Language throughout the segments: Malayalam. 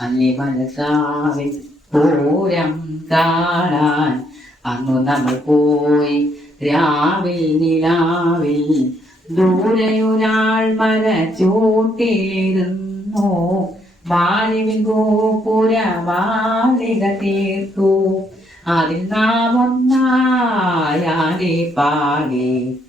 അല്ലിമലക്കാവിൽ പൂരം കാണാൻ അന്നു നമ്മൾ പോയി രാവിൽ നിലാവിൽ ദൂരയൊരാൾ മല ചൂട്ടിയിരുന്നു. ബാലിവിൻ ഗോപുര ബാലിക തീർത്തു. അതിൽ നാം ഒന്നായാടി പാടി.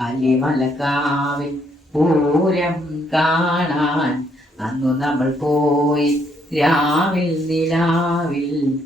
അല്ലിമലക്കാവിൽ പൂരം കാണാൻ അന്നു നമ്മൾ പോയി. രാവിൽ നിലാവിൽ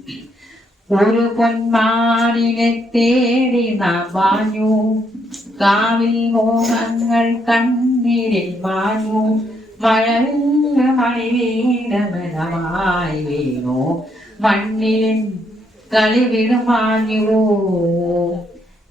ഒരു പൊന്മാനിനെ തേടി നാം വാഞ്ഞു. കാവിൽ മോഹങ്ങൾ കണ്ണീരിൽ മാഞ്ഞു. മഴവില്ല മണി വീണമനമായി വീണു. മണ്ണിലും കളിവിടുമാഞ്ഞു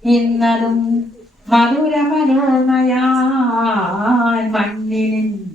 ഇന്നതും മധുര മനോമയാൽ മണ്ണിലും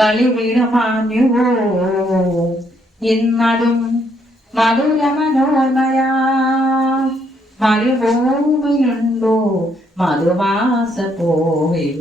കളി വിടുമാഞ്ഞുവോ ഇന്നതും മധുര മനോമയ മരുഭൂമിയുണ്ടോ മധുവാസ പോവിൽ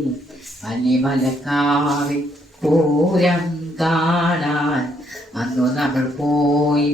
മലിമലക്കാവിൽ പൂരം കാണാൻ അന്നു നമ്മൾ പോയി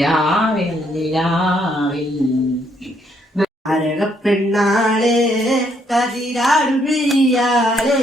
രാവിൽ നിലാവിൽ. അരകപ്പെണ്ണാളെ കതിരാടുകയാളെ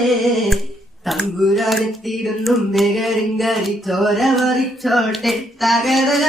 തമ്പുരാനെത്തിടുന്നും മെകരിങ്കരി ചോര വറിച്ചോട്ടെ തകരക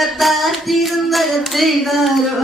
ചെയ്താരോ?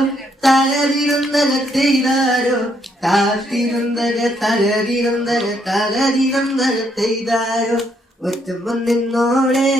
തകതിരുന്നകത്തെയ്താരോ താത്തിരുന്നക തകതിരുന്നക തകതിരുന്നകത്തെയ്താരോ ഒറ്റപ്പം നിന്നോടെ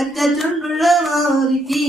ഒറ്റ ചുണ്ടുള്ള മാറിക്കി.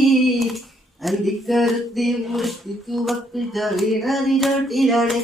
അന്തിക്കരുത്തി മുറിച്ചു വക്കിച്ച വീണതിരോട്ടിലാണ്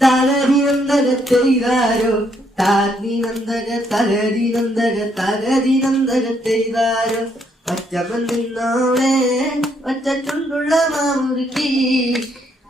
തകരക താത്തിരുന്നകത്തെയ്താരോ തകതിരുന്നകത്തെയ്താരോ തലരി തകതിനന്ദക ചെയ്താരോ? ഒറ്റപ്പൻ നിന്നോടെ ഒറ്റ ചുണ്ടുള്ള മാമുറുക്കി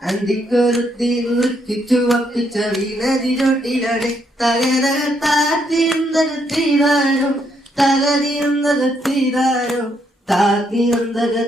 അന്തിക്കൊരുത്തി നുറുക്കിച്ചു വപ്പിച്ച വീണതിരോട്ടിലാണ് തകരക തകരി തകതിരുന്നകത്തെയ്താരോ തകരി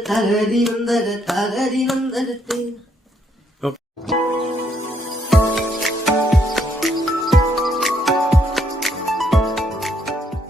തകതിനന്ദക തകതിനന്ദകത്തെ